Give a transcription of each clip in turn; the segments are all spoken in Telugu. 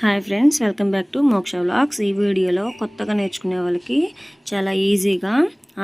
Hi friends welcome back to Moksha vlogs. ఈ వీడియోలో కొత్తగా నేర్చుకునే వాళ్ళకి చాలా ఈజీగా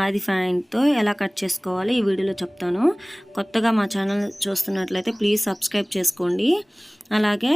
ఆది ఫ్యాంట్తో ఎలా కట్ చేసుకోవాలి ఈ వీడియోలో చెప్తాను. కొత్తగా మా ఛానల్ చూస్తున్నట్లయితే ప్లీజ్ సబ్స్క్రైబ్ చేసుకోండి. అలాగే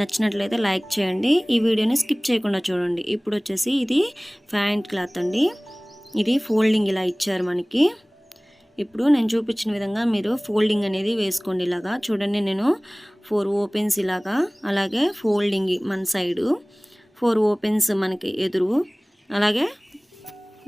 నచ్చినట్లయితే లైక్ చేయండి. ఈ వీడియోని స్కిప్ చేయకుండా చూడండి. ఇప్పుడు వచ్చేసి ఇది ఫ్యాంట్ క్లాత్ అండి. ఇది ఫోల్డింగ్ ఇలా ఇచ్చారు మనకి. ఇప్పుడు నేను చూపించిన విధంగా మీరు ఫోల్డింగ్ అనేది వేసుకోండి ఇలాగా. చూడండి నేను ఫోర్ ఓపెన్స్ ఇలాగా అలాగే ఫోల్డింగ్ మన సైడు. ఫోర్ ఓపెన్స్ మనకి ఎదురు. అలాగే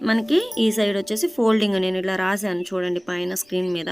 మనకి ఈ సైడ్ వచ్చేసి ఫోల్డింగ్ నేను ఇలా రాశాను చూడండి పైన స్క్రీన్ మీద.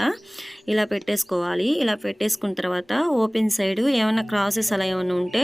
ఇలా పెట్టేసుకోవాలి. ఇలా పెట్టేసుకున్న తర్వాత ఓపెన్ సైడ్ ఏమైనా క్రాసెస్ అలా ఏమైనా ఉంటే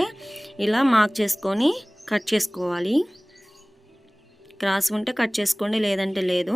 ఇలా మార్క్ చేసుకొని కట్ చేసుకోవాలి. క్రాస్ ఉంటే కట్ చేసుకోండి లేదంటే లేదు.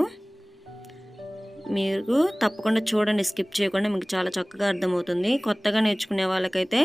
మీరు తప్పకుండా చూడండి స్కిప్ చేయకుండా మీకు చాలా చక్కగా అర్థమవుతుంది. కొత్తగా నేర్చుకునే వాళ్ళకైతే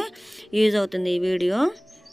యూజ్ అవుతుంది ఈ వీడియో.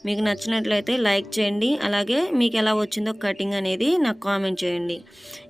మీకు నచ్చినట్లయితే లైక్ చేయండి అలాగే మీకు ఎలా వచ్చిందో కటింగ్ అనేది నాకు కామెంట్ చేయండి.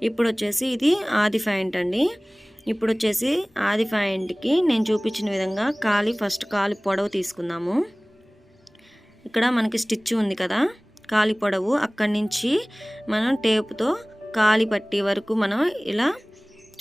ఇప్పుడు వచ్చేసి ఇది ఆది ఫ్యాంట్ అండి. ఇప్పుడు వచ్చేసి ఆది ఫ్యాంట్కి నేను చూపించిన విధంగా కాలి ఫస్ట్ కాలి పొడవు తీసుకుందాము. ఇక్కడ మనకి స్టిచ్ ఉంది కదా కాలి పొడవు. అక్కడి నుంచి మనం టేపుతో కాలి పట్టి వరకు మనం ఇలా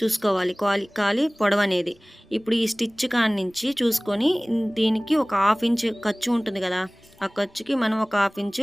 చూసుకోవాలి. కాలి కాలి పొడవు అనేది. ఇప్పుడు ఈ స్టిచ్ కాడి నుంచి చూసుకొని దీనికి ఒక హాఫ్ ఇంచ్ ఖర్చు ఉంటుంది కదా. ఆ ఖర్చుకి మనం ఒక హాఫ్ ఇంచ్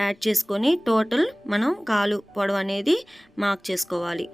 యాడ్ చేసుకొని టోటల్ మనం కాలు పొడవు అనేది మార్క్ చేసుకోవాలి.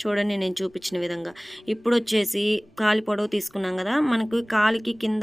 చూడండి నేను చూపించిన విధంగా. ఇప్పుడు వచ్చేసి కాలి పొడవు తీసుకున్నాం కదా. మనకు కాలికి కింద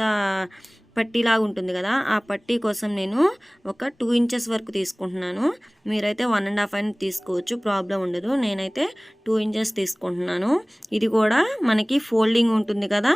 పట్టీలాగా ఉంటుంది కదా ఆ పట్టీ కోసం నేను ఒక టూ ఇంచెస్ వరకు తీసుకుంటున్నాను. మీరైతే వన్ అండ్ హాఫ్ అయిన తీసుకోవచ్చు ప్రాబ్లం ఉండదు. నేనైతే టూ ఇంచెస్ తీసుకుంటున్నాను. ఇది కూడా మనకి ఫోల్డింగ్ ఉంటుంది కదా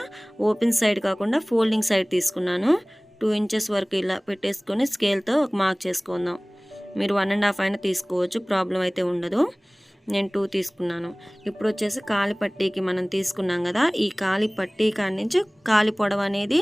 ఓపెన్ సైడ్ కాకుండా ఫోల్డింగ్ సైడ్ తీసుకున్నాను. టూ ఇంచెస్ వరకు ఇలా పెట్టేసుకొని స్కేల్తో ఒక మార్క్ చేసుకుందాం. మీరు వన్ అండ్ హాఫ్ అయినా తీసుకోవచ్చు ప్రాబ్లం అయితే ఉండదు. నేను టూ తీసుకున్నాను. ఇప్పుడు వచ్చేసి కాలి పట్టీకి మనం తీసుకున్నాం కదా ఈ కాలి పట్టీ కాడి నుంచి కాలి పొడవు అనేది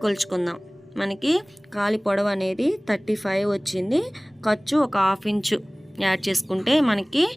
కొలుచుకుందాం. మనకి కాలి పొడవు అనేది థర్టీ ఫైవ్ వచ్చింది. ఖర్చు ఒక హాఫ్ ఇంచు యాడ్ చేసుకుంటే మనకి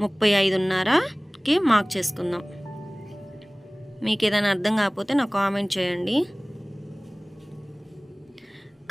ముప్పై ఐదున్నరకి మార్క్ చేసుకుందాం. మీకు ఏదైనా అర్థం కాకపోతే నాకు కామెంట్ చేయండి.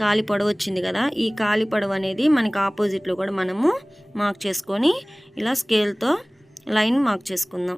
కాలి పొడవు వచ్చింది కదా ఈ కాలి పొడవు అనేది మనకి ఆపోజిట్లో కూడా మనము మార్క్ చేసుకొని ఇలా స్కేల్తో లైన్ మార్క్ చేసుకుందాం.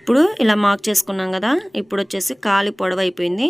ఇప్పుడు ఇలా మార్క్ చేసుకున్నాం కదా ఇప్పుడు వచ్చేసి కాలి పొడవు అయిపోయింది.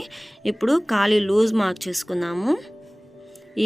ఇప్పుడు కాలి లూజ్ మార్క్ చేసుకున్నాము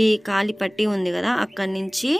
ఈ కాలి పట్టి ఉంది కదా అక్కడి నుంచి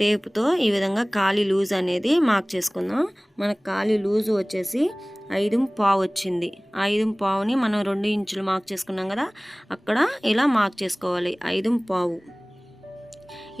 టేప్తో ఈ విధంగా కాలి లూజ్ అనేది మార్క్ చేసుకుందాం. మనకు కాలి లూజ్ వచ్చేసి ఐదు పావు వచ్చింది. ఐదు పావుని మనం రెండు ఇంచులు మార్క్ చేసుకున్నాం కదా అక్కడ ఇలా మార్క్ చేసుకోవాలి. ఐదు పావు.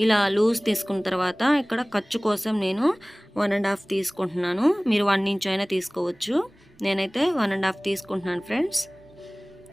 ఇలా లూజ్ తీసుకున్న తర్వాత ఇక్కడ ఖర్చు కోసం నేను వన్ అండ్ హాఫ్ తీసుకుంటున్నాను. మీరు వన్ ఇంచ్ అయినా తీసుకోవచ్చు. నేనైతే వన్ అండ్ హాఫ్ తీసుకుంటున్నాను ఫ్రెండ్స్.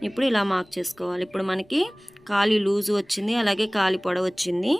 ఇప్పుడు ఇలా మార్క్ చేసుకోవాలి. ఇప్పుడు మనకి ఖాళీ లూజు వచ్చింది అలాగే ఖాళీ పొడవ వచ్చింది.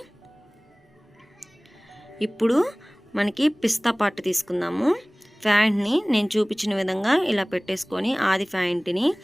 ఇప్పుడు మనకి పిస్తా పాటు తీసుకుందాము. ఫ్యాంట్ని నేను చూపించిన విధంగా ఇలా పెట్టేసుకొని ఆది ఫ్యాంట్ని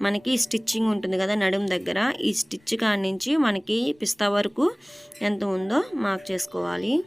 మనకి స్టిచ్చింగ్ ఉంటుంది కదా నడుము దగ్గర. ఈ స్టిచ్ కాడి నుంచి మనకి పిస్తా వరకు ఎంత ఉందో మార్క్ చేసుకోవాలి.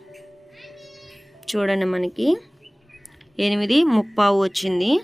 చూడండి మనకి. ఎనిమిది ముప్పావు వచ్చింది.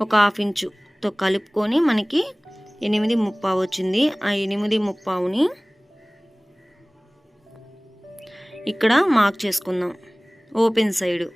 ఒక హాఫ్ ఇంచుతో కలుపుకొని మనకి ఎనిమిది ముప్పావు వచ్చింది. ఆ ఎనిమిది ముప్పావుని ఇక్కడ మార్క్ చేసుకుందాం. Open side.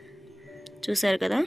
చూసారు కదా?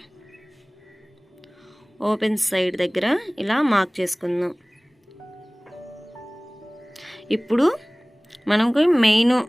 ఓపెన్ సైడ్ దగ్గర ఇలా మార్క్ చేసుకుందాం. ఇప్పుడు మనకు మెయిన్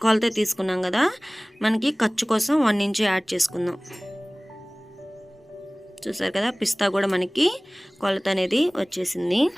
కొలత తీసుకున్నాం కదా మనకి ఖర్చు కోసం వన్ ఇంచ్ యాడ్ చేసుకుందాం. చూసారు కదా? పిస్తా కూడా మనకి కొలత అనేది వచ్చేసింది.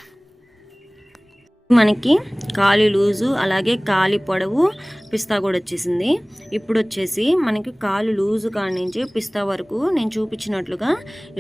మనకి కాలి లూజు అలాగే కాలి పొడవు పిస్తా కూడా వచ్చేసింది. ఇప్పుడు వచ్చేసి మనకి కాలు లూజు కాడి నుంచి పిస్తా వరకు నేను చూపించినట్లుగా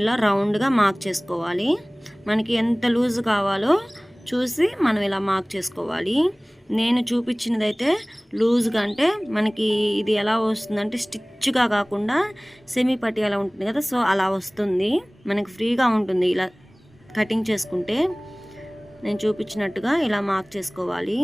ఇలా రౌండ్గా మార్క్ చేసుకోవాలి. మనకి ఎంత లూజు కావాలో చూసి మనం ఇలా మార్క్ చేసుకోవాలి. నేను చూపించినదైతే లూజ్గా అంటే మనకి ఇది ఎలా వస్తుందంటే స్టిచ్గా కాకుండా సెమీ పట్టి అలా ఉంటుంది కదా సో అలా వస్తుంది. మనకి ఫ్రీగా ఉంటుంది ఇలా కటింగ్ చేసుకుంటే. నేను చూపించినట్టుగా ఇలా మార్క్ చేసుకోవాలి.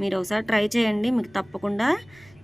మీరు ఒకసారి ట్రై చేయండి. మీకు తప్పకుండా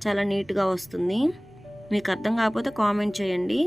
చాలా నీట్గా వస్తుంది. మీకు అర్థం కాకపోతే కామెంట్ చేయండి.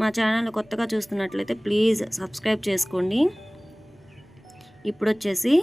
మా ఛానల్ కొత్తగా చూస్తున్నట్లయితే ప్లీజ్ సబ్స్క్రైబ్ చేసుకోండి. ఇప్పుడు వచ్చేసి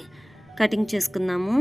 కటింగ్ చేసుకుందాము.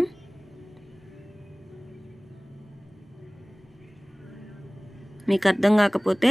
మీకు అర్థం కాకపోతే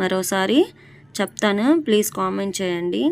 మరోసారి చెప్తాను. ప్లీజ్ కామెంట్ చేయండి.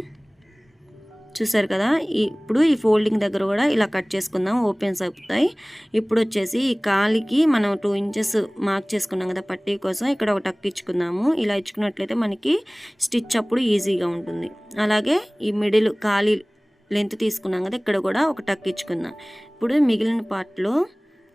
చూసారు కదా? ఇప్పుడు ఈ ఫోల్డింగ్ దగ్గర కూడా ఇలా కట్ చేసుకుందాం. ఓపెన్స్ అవుతాయి. ఇప్పుడు వచ్చేసి ఈ కాలికి మనం టూ ఇంచెస్ మార్క్ చేసుకున్నాం కదా పట్టీ కోసం. ఇక్కడ ఒక టక్ ఇచ్చుకుందాము. ఇలా ఇచ్చుకున్నట్లయితే మనకి స్టిచ్ అప్పుడు ఈజీగా ఉంటుంది. అలాగే ఈ మిడిల్ కాలి లెంత్ తీసుకున్నాం కదా ఇక్కడ కూడా ఒక టక్ ఇచ్చుకుందాం. ఇప్పుడు మిగిలిన పార్ట్లో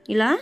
ఇలా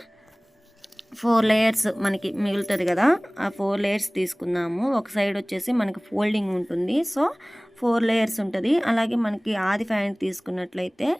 ఫోర్ లేయర్స్ మనకి మిగులుతుంది కదా. ఆ ఫోర్ లేయర్స్ తీసుకుందాము. ఒక సైడ్ వచ్చేసి మనకి ఫోల్డింగ్ ఉంటుంది. సో ఫోర్ లేయర్స్ ఉంటుంది. అలాగే మనకి ఆది ప్యాంట్ తీసుకున్నట్లయితే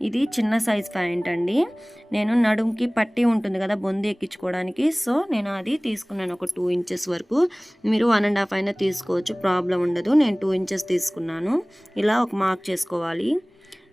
ఇది చిన్న సైజ్ ప్యాంట్ అండి. నేను నడుముకి పట్టి ఉంటుంది కదా బొంది ఎక్కించుకోవడానికి. సో నేను అది తీసుకున్నాను ఒక టూ ఇంచెస్ వరకు. మీరు వన్ అండ్ హాఫ్ అయినా తీసుకోవచ్చు. ప్రాబ్లం ఉండదు. నేను టూ ఇంచెస్ తీసుకున్నాను. ఇలా ఒక మార్క్ చేసుకోవాలి.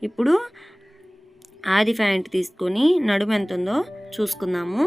ఇప్పుడు ఆది ప్యాంట్ తీసుకొని నడుము ఎంత ఉందో చూసుకుందాము.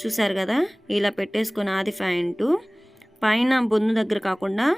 చూసారు కదా? ఇలా పెట్టేసుకుని ఆది ప్యాంటు పైన బొందు దగ్గర కాకుండా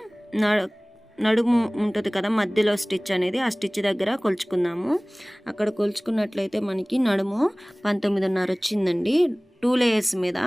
నడుము ఉంటుంది కదా మధ్యలో స్టిచ్ అనేది ఆ స్టిచ్ దగ్గర కొలుచుకుందాము. అక్కడ కొలుచుకున్నట్లయితే మనకి నడుము పంతొమ్మిదిన్నర వచ్చిందండి. టూ లేయర్స్ మీద.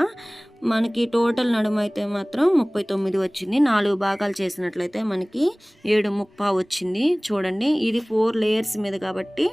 మనకి టోటల్ నడుము అయితే మాత్రం ముప్పై తొమ్మిది వచ్చింది. నాలుగు భాగాలు చేసినట్లయితే మనకి ఏడు ముప్పా వచ్చింది. చూడండి ఇది ఫోర్ లేయర్స్ మీద కాబట్టి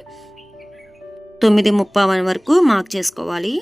తొమ్మిది ముప్పై వరకు మార్క్ చేసుకోవాలి.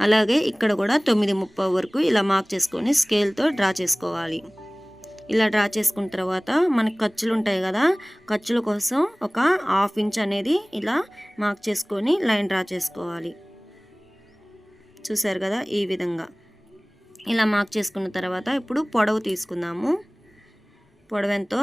అలాగే ఇక్కడ కూడా తొమ్మిది ముప్పై వరకు ఇలా మార్క్ చేసుకొని స్కేల్తో డ్రా చేసుకోవాలి. ఇలా డ్రా చేసుకున్న తర్వాత మనకు ఖర్చులు ఉంటాయి కదా ఖర్చుల కోసం ఒక హాఫ్ ఇంచ్ అనేది ఇలా మార్క్ చేసుకొని లైన్ డ్రా చేసుకోవాలి. చూసారు కదా ఈ విధంగా. ఇలా మార్క్ చేసుకున్న తర్వాత ఇప్పుడు పొడవు తీసుకుందాము. పొడవెంతో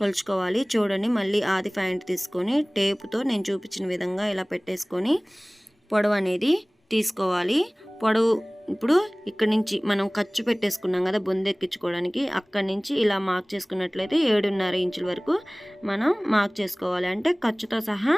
కొలుచుకోవాలి. చూడండి మళ్ళీ ఆది ప్యాంట్ తీసుకొని టేపుతో నేను చూపించిన విధంగా ఇలా పెట్టేసుకొని పొడవు అనేది తీసుకోవాలి. పొడవు ఇప్పుడు ఇక్కడ నుంచి మనం ఖర్చు పెట్టేసుకున్నాం కదా బొందెక్కించుకోవడానికి అక్కడి నుంచి ఇలా మార్క్ చేసుకున్నట్లయితే ఏడున్నర ఇంచుల వరకు మనం మార్క్ చేసుకోవాలి. అంటే ఖర్చుతో సహా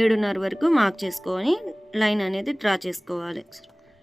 ఏడున్నర వరకు మార్క్ చేసుకొని లైన్ అనేది డ్రా చేసుకోవాలి.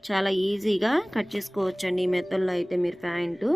చాలా ఈజీగా కట్ చేసుకోవచ్చండి ఈ మెత్తల్లో అయితే మీరు ప్యాంటు.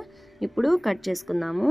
ఇప్పుడు కట్ చేసుకుందాము.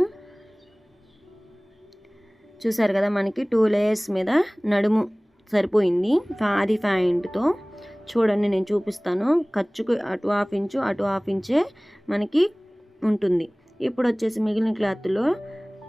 చూసారు కదా మనకి టూ లేయర్స్ మీద నడుము సరిపోయింది. అది ప్యాంట్తో చూడండి నేను చూపిస్తాను. ఖర్చుకు అటు హాఫ్ ఇంచు అటు హాఫ్ ఇంచే మనకి ఉంటుంది. ఇప్పుడు వచ్చేసి మిగిలిన క్లాత్లో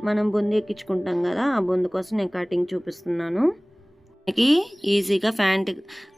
మనం బొందు ఎక్కించుకుంటాం కదా ఆ బొందు కోసం నేను కటింగ్ చూపిస్తున్నాను. మనకి ఈజీగా ప్యాంట్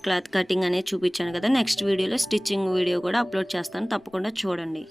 క్లాత్ కటింగ్ అనేది చూపించాను కదా. నెక్స్ట్ వీడియోలో స్టిచ్చింగ్ వీడియో కూడా అప్లోడ్ చేస్తాను. తప్పకుండా చూడండి.